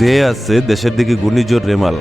ধেয়ে আছে, দেশের দিকে ঘূর্ণিঝড় রেমাল।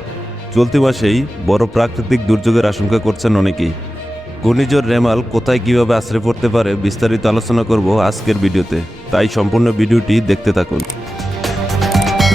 চলতি মাসেই বড় প্রাকৃতিক দুর্যোগের আশঙ্কা করছেন অনেকেই। ঘূর্ণিঝড় রেমাল কোথায় কীভাবে আশ্রয় পড়তে পারে বিস্তারিত আলোচনা করব আজকের ভিডিওতে। তাই সম্পূর্ণ ভিডিওটি দেখতে থাকুন।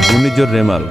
ঘূর্ণিঝড় রেমাল।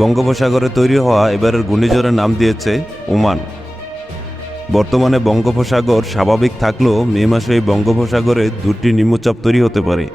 বঙ্গোপসাগরে তৈরি হওয়া এবারের ঘূর্ণিঝড়ের নাম দিয়েছে ওমান। বর্তমানে বঙ্গোপসাগর স্বাভাবিক থাকলেও মে মাসে বঙ্গোপসাগরে দুটি নিম্নচাপ তৈরি হতে পারে।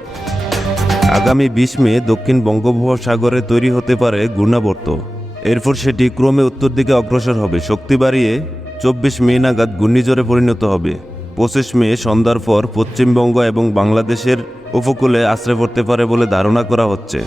আগামী বিশ মে দক্ষিণ বঙ্গোপসাগরে তৈরি হতে পারে ঘূর্ণাবর্ত। এরপর সেটি ক্রমে উত্তর দিকে অগ্রসর হবে। শক্তি বাড়িয়ে চব্বিশ মে নাগাদ ঘূর্ণিঝড়ে পরিণত হবে। পঁচিশ মে সন্ধ্যার পর পশ্চিমবঙ্গ এবং বাংলাদেশের উপকূলে আশ্রয় পড়তে পারে বলে ধারণা করা হচ্ছে।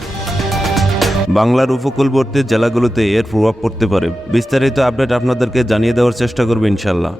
বাংলার উপকূলবর্তী জেলাগুলোতে এর প্রভাব পড়তে পারে। বিস্তারিত আপডেট আপনাদেরকে জানিয়ে দেওয়ার চেষ্টা করবে ইনশাল্লাহ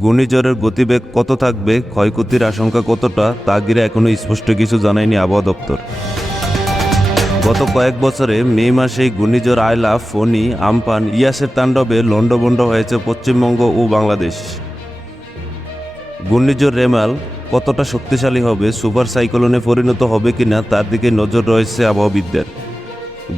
ঘূর্ণিঝড়ের গতিবেগ কত থাকবে, ক্ষয়ক্ষতির আশঙ্কা কতটা, তা ঘিরে এখনও স্পষ্ট কিছু জানায়নি আবহাওয়া দপ্তর। গত কয়েক বছরে মে মাসেই ঘূর্ণিঝড় আয়লা ফণি আমপান ইয়াসের তাণ্ডবে লণ্ডভণ্ড হয়েছে পশ্চিমবঙ্গ ও বাংলাদেশ। ঘূর্ণিঝড় রেমাল কতটা শক্তিশালী হবে, সুপার সাইক্লোনে পরিণত হবে কিনা, তার দিকে নজর রয়েছে আবহাওয়াবিদদের।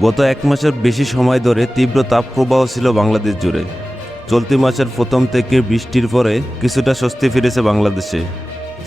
গত এক মাসের বেশি সময় ধরে তীব্র তাপপ্রবাহ ছিল বাংলাদেশ জুড়ে। চলতি মাসের প্রথম থেকে বৃষ্টির পরে কিছুটা স্বস্তি ফিরেছে বাংলাদেশে।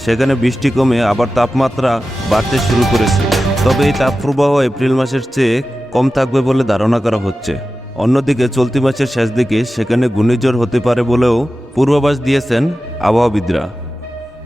সেখানে বৃষ্টি কমে আবার তাপমাত্রা বাড়তে শুরু করেছে। তবে এই তাপপ্রবাহ এপ্রিল মাসের চেয়ে কম থাকবে বলে ধারণা করা হচ্ছে। অন্যদিকে চলতি মাসের শেষ দিকে সেখানে ঘূর্ণিঝড় হতে পারে বলেও পূর্বাভাস দিয়েছেন আবহাওয়াবিদরা।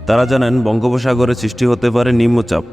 তারা জানান, বঙ্গোপসাগরে সৃষ্টি হতে পারে নিম্নচাপ।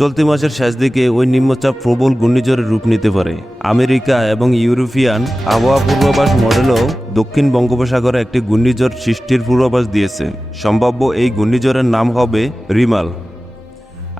চলতি মাসের শেষ দিকে ওই নিম্নচাপ প্রবল ঘূর্ণিঝড়ের রূপ নিতে পারে। আমেরিকা এবং ইউরোপিয়ান আবহাওয়া পূর্বাভাস মডেলও দক্ষিণ বঙ্গোপসাগরে একটি ঘূর্ণিঝড় সৃষ্টির পূর্বাভাস দিয়েছে। সম্ভাব্য এই ঘূর্ণিঝড়ের নাম হবে রিমাল।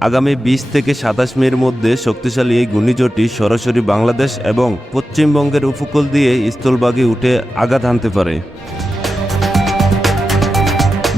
আগামী বিশ থেকে সাতাশ মের মধ্যে শক্তিশালী এই ঘূর্ণিঝড়টি সরাসরি বাংলাদেশ এবং পশ্চিমবঙ্গের উপকূল দিয়ে স্থলভাগে উঠে আঘাত হানতে পারে।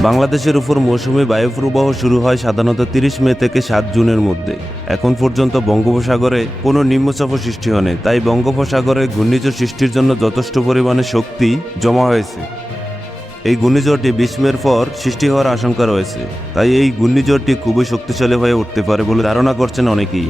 বাংলাদেশের উপর মৌসুমি বায়ুপ্রবাহ শুরু হয় সাধারণত তিরিশ মে থেকে সাত জুনের মধ্যে। এখন পর্যন্ত বঙ্গোপসাগরে কোনো নিম্নচাপও সৃষ্টি হয়নি, তাই বঙ্গোপসাগরে ঘূর্ণিঝড় সৃষ্টির জন্য যথেষ্ট পরিমাণে শক্তি জমা হয়েছে। এই ঘূর্ণিঝড়টি বিশ মের পর সৃষ্টি হওয়ার আশঙ্কা রয়েছে, তাই এই ঘূর্ণিঝড়টি খুবই শক্তিশালী হয়ে উঠতে পারে বলে ধারণা করছেন অনেকেই।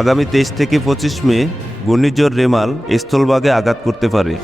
আগামী তেইশ থেকে পঁচিশ মে ঘূর্ণিঝড় রেমাল স্থলভাগে আঘাত করতে পারে।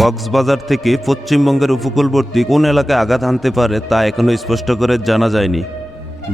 কক্সবাজার থেকে পশ্চিমবঙ্গের উপকূলবর্তী কোন এলাকায় আঘাত আনতে পারে তা এখনও স্পষ্ট করে জানা যায়নি।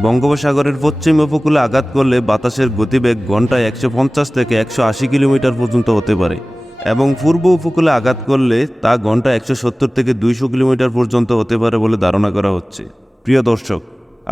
বঙ্গোপসাগরের পশ্চিম উপকূলে আঘাত করলে বাতাসের গতিবেগ ঘন্টায় একশো পঞ্চাশ থেকে একশো আশি কিলোমিটার পর্যন্ত হতে পারে এবং পূর্ব উপকূলে আঘাত করলে তা ঘণ্টা একশো সত্তর থেকে দুইশো কিলোমিটার পর্যন্ত হতে পারে বলে ধারণা করা হচ্ছে। প্রিয় দর্শক,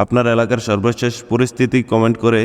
আপনার এলাকার সর্বশেষ পরিস্থিতি কমেন্ট করে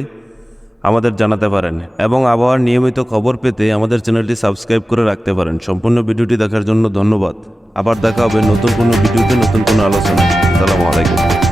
আমাদের জানাতে পারেন এবং আবহাওয়ার নিয়মিত খবর পেতে আমাদের চ্যানেলটি সাবস্ক্রাইব করে রাখতে পারেন। সম্পূর্ণ ভিডিওটি দেখার জন্য ধন্যবাদ। আবার দেখা হবে নতুন কোনো ভিডিওতে, নতুন কোনো আলোচনা সালামু আলাইকুম।